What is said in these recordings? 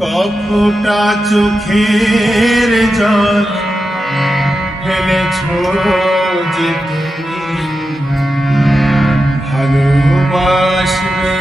কফোটা চোখের জল ফেলেছ যে ভালোবাসবে।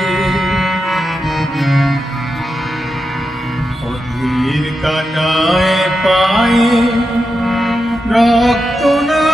অধীর কাটায় পায়ে রক্ত না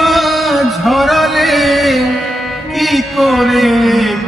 ঝরালে কি করে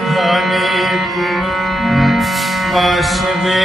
ঘানে তুমি? আসবে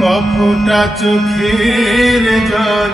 কফটা চোখের জল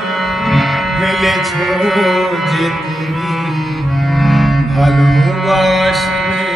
ফেলেছ যে তুমি। ভালোবাসবে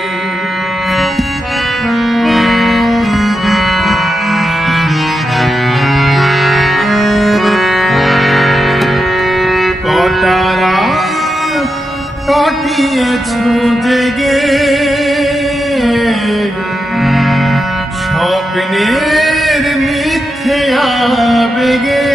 কটারা কাটিয়েছ জেগে। স্বপ্নের মিথ্যে আবেগে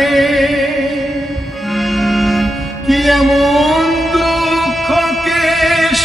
কি এমন দুঃখকে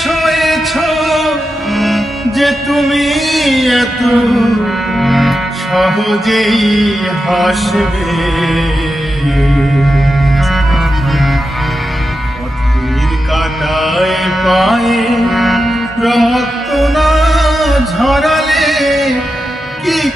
সয়েছ যে তুমি এত সহজেই হাসবে?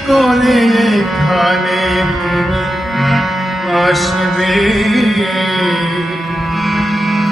কি করে এখানে আসবে।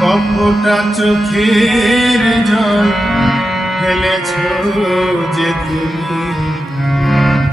কপটা চোখের জল ফেলেছ যে তুমি।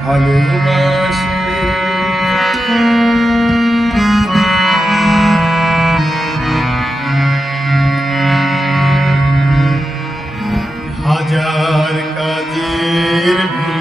ভালোবাসবে। হাজার কাজের ভিড়ে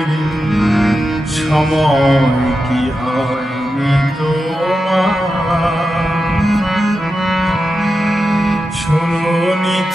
সময় কি হয়নি তোমার?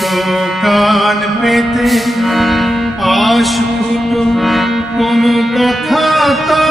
তো কান পেতে আসুটো কোনো কথা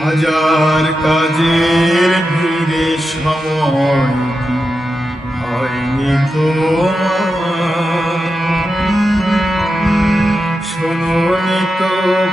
হাজার কাজের ভিড়ে সময়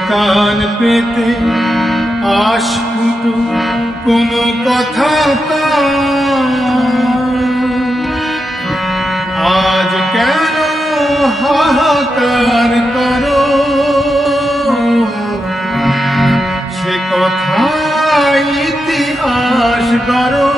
কান পেতে আসুটো কোনো কথা। আজ কেন হাহাকার করো সে কথা ইতিহাস করো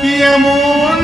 কি এমন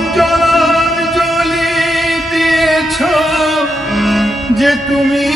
যে তুমি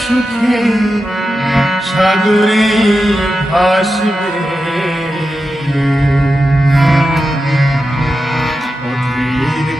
সুখে সাগরে ভাসবে।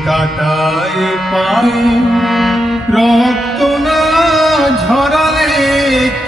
কাটায় পায়ে রক্ত না ঝরালে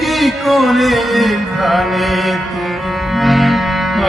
কি করে এখানে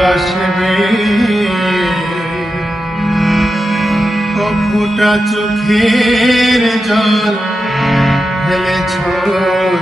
আসবে? কফুটা চোখের জল ফেলেছ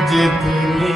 যে তুমি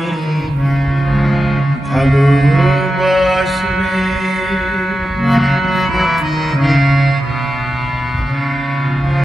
ভালো